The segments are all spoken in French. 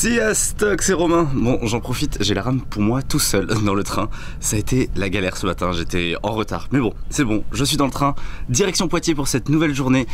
Si à stock, c'est Romain. Bon, j'en profite, j'ai la rame pour moi tout seul dans le train. Ça a été la galère ce matin, j'étais en retard. Mais bon, c'est bon, je suis dans le train, direction Poitiers pour cette nouvelle journée.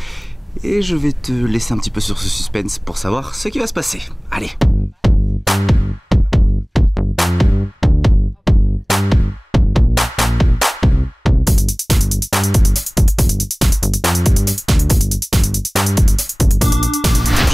Et je vais te laisser un petit peu sur ce suspense pour savoir ce qui va se passer. Allez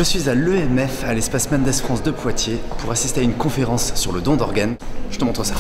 Je suis à l'EMF, à l'espace Mendes France de Poitiers, pour assister à une conférence sur le don d'organes. Je te montre ça.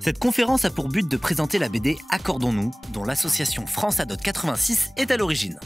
Cette conférence a pour but de présenter la BD Accordons-nous, dont l'association France Adot 86 est à l'origine.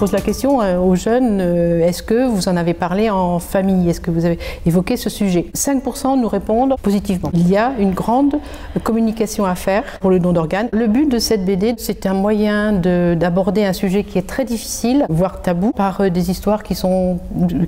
Pose la question euh, aux jeunes, euh, est-ce que vous en avez parlé en famille? Est-ce que vous avez évoqué ce sujet? 5% nous répondent positivement. Il y a une grande communication à faire pour le don d'organes. Le but de cette BD, c'est un moyen d'aborder un sujet qui est très difficile, voire tabou, par euh, des histoires qui sont,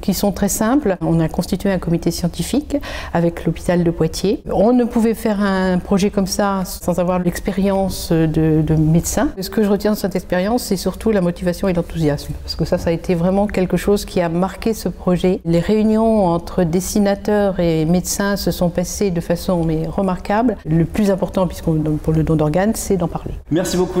qui sont très simples. On a constitué un comité scientifique avec l'hôpital de Poitiers. On ne pouvait faire un projet comme ça sans avoir l'expérience de, de médecin. Ce que je retiens de cette expérience, c'est surtout la motivation et l'enthousiasme parce que ça, ça a été vraiment quelque chose qui a marqué ce projet. Les réunions entre dessinateurs et médecins se sont passées de façon mais, remarquable. Le plus important, puisqu'on pour le don d'organes, c'est d'en parler. Merci beaucoup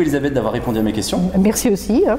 Elisabeth d'avoir répondu à mes questions. Merci aussi. Hein,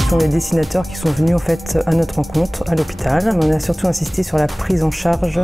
Ce sont les dessinateurs qui sont venus en fait à notre rencontre à l'hôpital. On a surtout insisté sur la prise en charge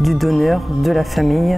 du donneur, de la famille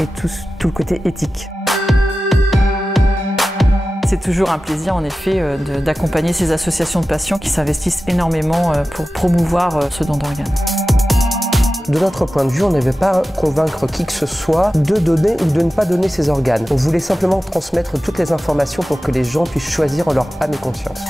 et tout, tout le côté éthique c'est toujours un plaisir en effet euh, d'accompagner ces associations de patients qui s'investissent énormément euh, pour promouvoir euh, ce don d'organes. De notre point de vue, on ne veut pas convaincre qui que ce soit de donner ou de ne pas donner ses organes. On voulait simplement transmettre toutes les informations pour que les gens puissent choisir en leur âme et conscience.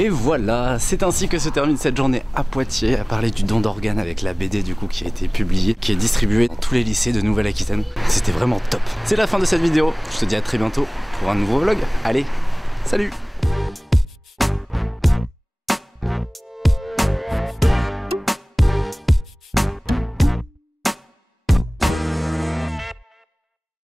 Et voilà, c'est ainsi que se termine cette journée à Poitiers, à parler du don d'organes avec la BD du coup qui a été publiée, qui est distribuée dans tous les lycées de Nouvelle-Aquitaine. C'était vraiment top. C'est la fin de cette vidéo, je te dis à très bientôt pour un nouveau vlog. Allez, salut